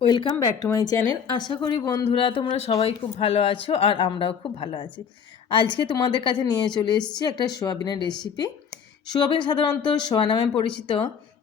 Welcome back to my channel আশা করি বন্ধুরা তোমরা সবাই খুব ভালো আছো আর আমরাও খুব ভালো আছি। আজকে তোমাদের কাছে নিয়ে চলে এসেছি একটা সোয়াবিনের রেসিপি সোয়াবিন সাধারণত সোয়া নামে পরিচিত।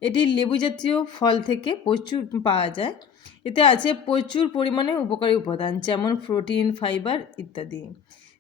এটি লেবু জাতীয় ফল থেকে প্রচুর পাওয়া যায়। এতে আছে প্রচুর পরিমাণে উপকারী উপাদান, যেমন প্রোটিন ফাইবার ইত্যাদি।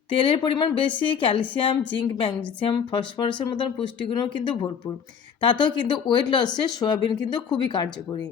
তেলের পরিমাণ বেশি ক্যালসিয়াম জিঙ্ক ম্যাগনেসিয়াম ফসফরাসের মতন পুষ্টিগুণও কিন্তু ভরপুর। তাতেও কিন্তু ওয়েট লসে সোয়াবিন কিন্তু খুবই কার্যকরী।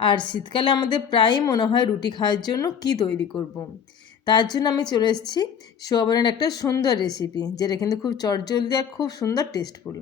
আর শীতকালে আমাদের প্রায়ই মনে হয় রুটি খাওয়ার জন্য কি তৈরি করব। তার জন্য আমি চলে এসেছি সোয়াবিনের একটা সুন্দর রেসিপি যেটা কিন্তু খুব চটজলদি আর খুব সুন্দর টেস্টফুল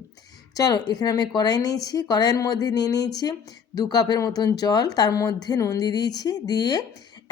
চলো, এখানে আমি কড়াই নিয়েছি, কড়াইয়ের মধ্যে নিয়ে নিয়েছি দু কাপের মতন জল, তার মধ্যে নুন দিয়ে দিয়েছি, দিয়ে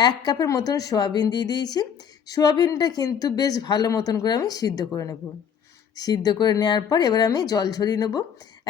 এক কাপের মতন সোয়াবিন দিয়ে দিয়েছি। সোয়াবিনটা কিন্তু বেশ ভালো মতন করে আমি সিদ্ধ করে নেব। সিদ্ধ করে নেওয়ার পর এবার আমি জল ঝরিয়ে নেব।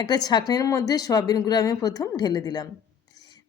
একটা ছাঁকনির মধ্যে সোয়াবিনগুলো আমি প্রথম ঢেলে দিলাম।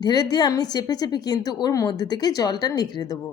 ঢেলে দিয়ে আমি চেপে চেপে কিন্তু ওর মধ্যে থেকে জলটা নিকড়ে দেবো।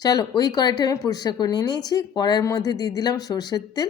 চলো ওই কড়াইটা আমি পরিষ্কার করে নিয়ে নিয়েছি। কড়াইয়ের মধ্যে দিয়ে দিলাম সর্ষের তেল।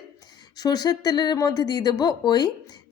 সর্ষের তেলের মধ্যে দিয়ে দেবো ওই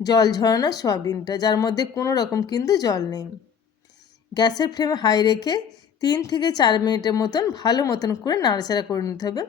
জল ঝরানো সয়াবিনটা, যার মধ্যে কোনো রকম কিন্তু জল নেই। গ্যাসের ফ্লেম হাই রেখে তিন থেকে চার মিনিটের মতন ভালো মতন করে নাড়াচাড়া করে নিতে হবে।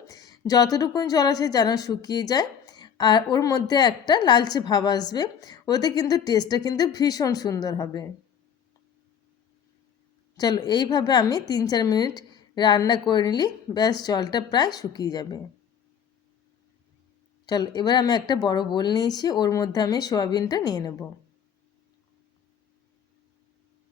যতটুকুন জল আছে যেন শুকিয়ে যায়, আর ওর মধ্যে একটা লালচে ভাব আসবে। ওতে কিন্তু টেস্টটা কিন্তু ভীষণ সুন্দর হবে। চলো এইভাবে আমি তিন চার মিনিট রান্না করে নিলি, ব্যাস জলটা প্রায় শুকিয়ে যাবে। চলো এবার আমি একটা বড় বোল নিয়েছি, ওর মধ্যে আমি সোয়াবিনটা নিয়ে নেব।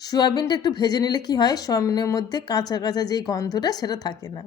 সোয়াবিনটা একটু ভেজে নিলে কি হয়, সোয়াবিনের মধ্যে কাঁচা কাঁচা যেই গন্ধটা সেটা থাকে না।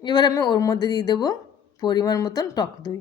এবার আমি ওর মধ্যে দিয়ে দেবো পরিমাণ মতন টক দই।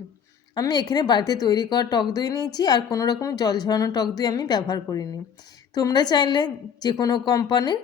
আমি এখানে বাড়িতে তৈরি করা টক দই নিয়েছি, আর কোনো রকম জল ঝরানো টক দই আমি ব্যবহার করিনি। তোমরা চাইলে যে কোনো কোম্পানির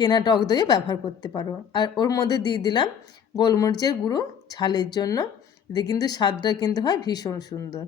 কেনা টক দইও ব্যবহার করতে পারো। আর ওর মধ্যে দিয়ে দিলাম গোলমরিচের গুঁড়ো ঝালের জন্য। এতে কিন্তু স্বাদটা কিন্তু হয় ভীষণ সুন্দর।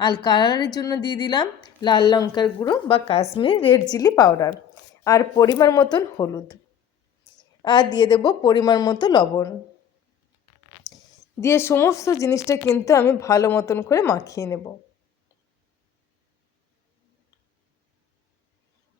আর কালারের জন্য দিয়ে দিলাম লাল লঙ্কার গুঁড়ো বা কাশ্মীর রেড চিলি পাউডার। আর পরিমাণ মতন হলুদ। আর দিয়ে দেব পরিমাণ মতো লবণ। দিয়ে সমস্ত জিনিসটা কিন্তু আমি ভালো মতন করে মাখিয়ে নেব।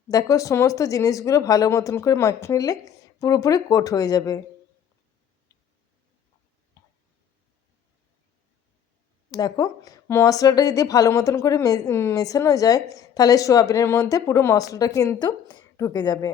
দেখো, সমস্ত জিনিসগুলো ভালো মতন করে মাখিয়ে নিলে পুরোপুরি কোট হয়ে যাবে। দেখো, মশলাটা যদি ভালো মতন করে মেশানো যায়, তাহলে সোয়াবিনের মধ্যে পুরো মশলাটা কিন্তু ঢুকে যাবে।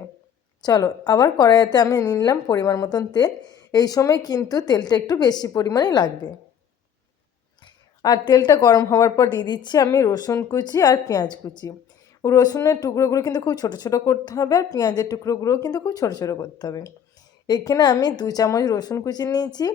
চলো, আবার কড়াইতে আমি নিলাম পরিমাণ মতন তেল। এই সময় কিন্তু তেলটা একটু বেশি পরিমাণে লাগবে। আর তেলটা গরম হওয়ার পর দিয়ে দিচ্ছি আমি রসুন কুচি আর পেঁয়াজ কুচি। রসুনের টুকরোগুলো কিন্তু খুব ছোটো ছোটো করতে হবে আর পেঁয়াজের টুকরোগুলোও কিন্তু খুব ছোটো ছোটো করতে হবে। এখানে আমি দু চামচ রসুন কুচি নিয়েছি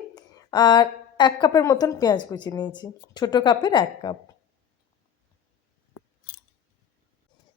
আর এক কাপের মতন পেঁয়াজ কুচি নিয়েছি, ছোটো কাপের এক কাপ।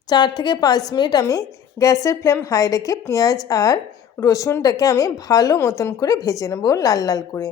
চার থেকে পাঁচ মিনিট আমি গ্যাসের ফ্লেম হাই রেখে পেঁয়াজ আর রসুনটাকে আমি ভালো মতন করে ভেজে নেব লাল লাল করে।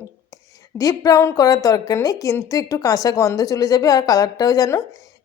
ডিপ ব্রাউন করার দরকার নেই, কিন্তু একটু কাঁচা গন্ধ চলে যাবে আর কালারটাও যেন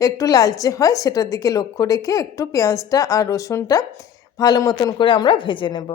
একটু লালচে হয়, সেটার দিকে লক্ষ্য রেখে একটু পেঁয়াজটা আর রসুনটা ভালো মতন করে আমরা ভেজে নেব।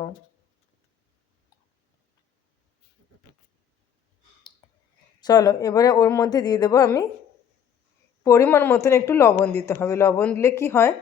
চলো, এবারে ওর মধ্যে দিয়ে দেবো আমি পরিমাণ মতন একটু লবণ দিতে হবে। লবণ দিলে কি হয়,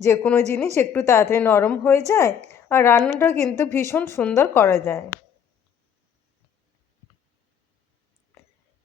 যে কোনো জিনিস একটু তাড়াতাড়ি নরম হয়ে যায় আর রান্নাটা কিন্তু ভীষণ সুন্দর করা যায়।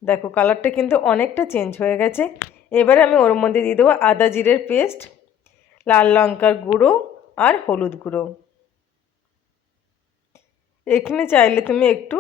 দেখো, কালারটা কিন্তু অনেকটা চেঞ্জ হয়ে গেছে। এবারে আমি ওর মধ্যে দিয়ে দেবো আদা জিরের পেস্ট, লাল লঙ্কার গুঁড়ো আর হলুদ গুঁড়ো। এখানে চাইলে তুমি একটু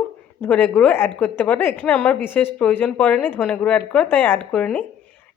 ধনে গুঁড়ো অ্যাড করতে পারো। এখানে আমার বিশেষ প্রয়োজন পড়েনি ধনে গুঁড়ো অ্যাড করা, তাই অ্যাড করিনি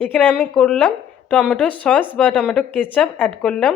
এখানে আমি করলাম টমেটো সস বা টমেটো কেচাপ অ্যাড করলাম।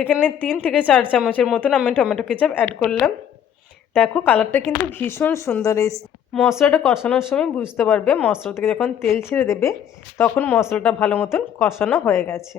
এখানে তিন থেকে চার চামচের মতন আমি টমেটো কেচাপ অ্যাড করলাম। দেখো কালারটা কিন্তু ভীষণ সুন্দর এসছে। মশলাটা কষানোর সময় বুঝতে পারবে। মশলা থেকে যখন তেল ছেড়ে দেবে, তখন মশলাটা ভালো মতন কষানো হয়ে গেছে।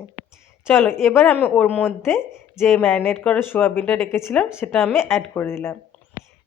চলো, এবার আমি ওর মধ্যে যে ম্যারিনেট করা সোয়াবিনটা রেখেছিলাম, সেটা আমি অ্যাড করে দিলাম।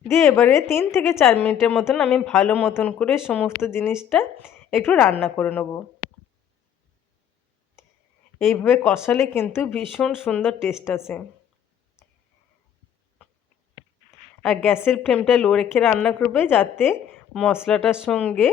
দিয়ে এবারে তিন থেকে চার মিনিটের মতন আমি ভালো মতন করে সমস্ত জিনিসটা একটু রান্না করে নেব। এইভাবে কষালে কিন্তু ভীষণ সুন্দর টেস্ট আসে। আর গ্যাসের ফ্লেমটা লো রেখে রান্না করবে যাতে মশলাটার সঙ্গে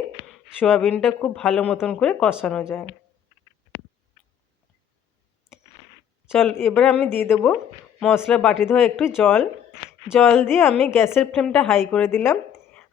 সোয়াবিনটা খুব ভালো মতন করে কষানো যায়। চল, এবারে আমি দিয়ে দেবো মশলা বাটি ধোয়া একটু জল। জল দিয়ে আমি গ্যাসের ফ্লেমটা হাই করে দিলাম।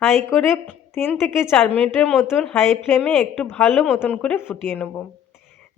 হাই করে তিন থেকে চার মিনিটের মতন হাই ফ্লেমে একটু ভালো মতন করে ফুটিয়ে নেব।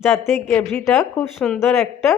যাতে গ্রেভিটা খুব সুন্দর একটা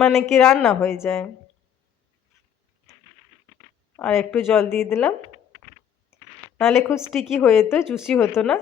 মানে কি রান্না হয়ে যায়। আর একটু জল দিয়ে দিলাম। নাহলে খুব স্টিকি হয়ে যেত জুসি হতো না।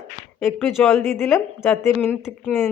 একটু জল দিয়ে দিলাম, যাতে মিনিট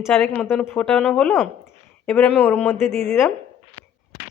চারেক মতন ফোটানো হলো। এবার আমি ওর মধ্যে দিয়ে দিলাম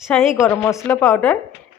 শাহি গরম মশলা পাউডার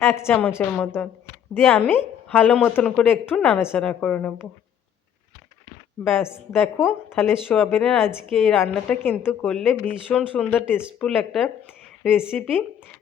এক চামচের মতন। দিয়ে আমি ভালো মতন করে একটু নাড়াচাড়া করে নেব। ব্যাস, দেখো, তাহলে সোয়াবিনের আজকে এই রান্নাটা কিন্তু করলে ভীষণ সুন্দর টেস্টফুল একটা রেসিপি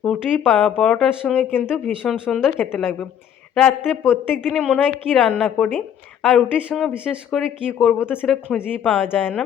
রুটি পরোটার সঙ্গে কিন্তু ভীষণ সুন্দর খেতে লাগবে। রাত্রে প্রত্যেক দিনই মনে হয় কী রান্না করি? আর রুটির সঙ্গে বিশেষ করে কি করব তো সেটা খুঁজেই পাওয়া যায় না।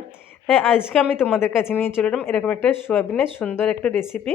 তাই আজকে আমি তোমাদের কাছে নিয়ে চলে এলাম এরকম একটা সোয়াবিনের সুন্দর একটা রেসিপি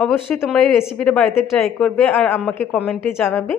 অবশ্যই তোমরা এই রেসিপিটা বাড়িতে ট্রাই করবে আর আমাকে কমেন্টে জানাবে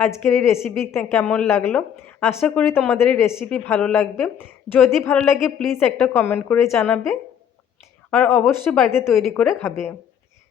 আজকের এই রেসিপি কেমন লাগল। আশা করি তোমাদের এই রেসিপি ভালো লাগবে। যদি ভালো লাগে প্লিজ একটা কমেন্ট করে জানাবে আর অবশ্যই বাড়িতে তৈরি করে খাবে।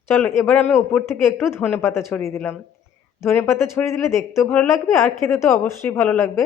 চলো এবার আমি উপর থেকে একটু ধনে পাতা ছড়িয়ে দিলাম। ধনে পাতা ছড়িয়ে দিলে দেখতেও ভালো লাগবে আর খেতে তো অবশ্যই ভালো লাগবে।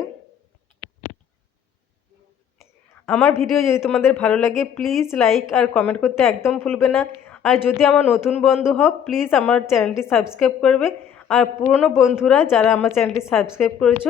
আমার ভিডিও যদি তোমাদের ভালো লাগে প্লিজ লাইক আর কমেন্ট করতে একদম ভুলবে না। আর যদি আমার নতুন বন্ধু হও প্লিজ আমার চ্যানেলটি সাবস্ক্রাইব করবে। আর পুরনো বন্ধুরা যারা আমার চ্যানেলটি সাবস্ক্রাইব করেছ,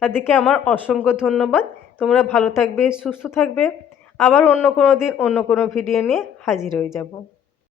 তাদেরকে আমার অসংখ্য ধন্যবাদ। তোমরা ভালো থাকবে, সুস্থ থাকবে। আবার অন্য কোনো দিন, অন্য কোনো ভিডিও নিয়ে হাজির হয়ে যাব।